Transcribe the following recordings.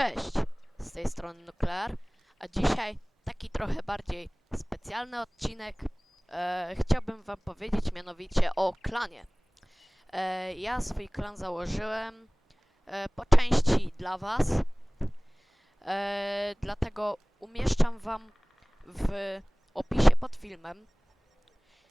Cześć, z tej strony Nuklear, a dzisiaj taki trochę bardziej specjalny odcinek. E, chciałbym wam powiedzieć mianowicie o klanie. E, ja swój klan założyłem e, po części dla was, e, dlatego umieszczam wam w opisie pod filmem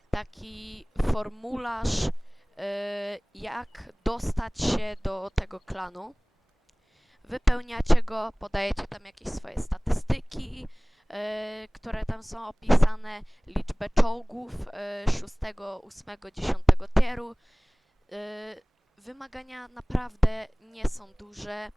taki formularz, e, jak dostać się do tego klanu wypełniacie go, podajecie tam jakieś swoje statystyki, e, które tam są opisane, liczbę czołgów e, 6, 8, 10 tieru. E, wymagania naprawdę nie są duże.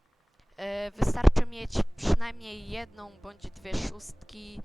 E, wystarczy mieć przynajmniej jedną bądź dwie szóstki.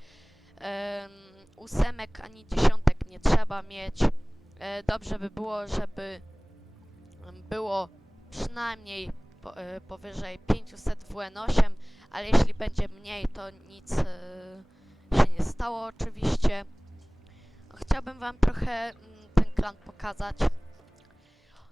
em, ósemek ani dziesiątek nie trzeba mieć. Dobrze by było, żeby było przynajmniej e, powyżej 500 WN8, ale jeśli będzie mniej, to nic e, się nie stało oczywiście. Chciałbym wam trochę mm, ten klan pokazać.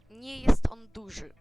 Nie jest on duży.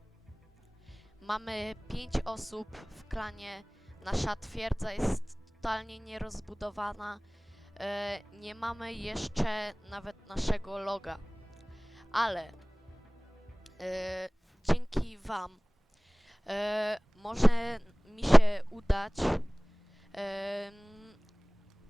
Mamy 5 osób w klanie. Nasza twierdza jest totalnie nierozbudowana. E, nie mamy jeszcze nawet naszego loga. Ale dzięki wam E, może mi się udać em,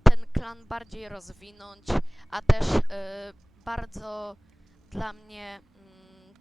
ten klan bardziej rozwinąć, a też e, bardzo dla mnie mm,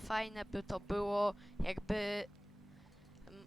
fajne by to było, jakby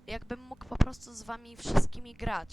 jakbym mógł po prostu z wami wszystkimi grać.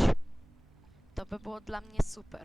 To by było dla mnie super.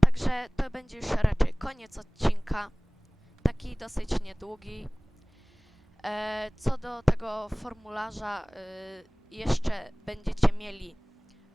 Także to będzie już raczej koniec odcinka. Taki dosyć niedługi. E, co do tego formularza, e, jeszcze będziecie mieli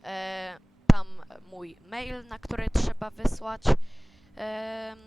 e, tam mój mail, na który trzeba wysłać em,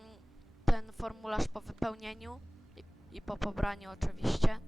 ten formularz po wypełnieniu i, po pobraniu oczywiście.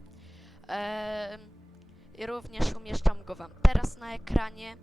I również umieszczam go Wam teraz na ekranie.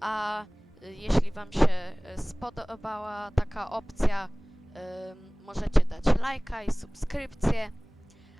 A y, jeśli Wam się y, spodobała taka opcja, em, możecie dać lajka i subskrypcję.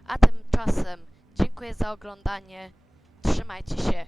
A tymczasem dziękuję za oglądanie. Trzymajcie się.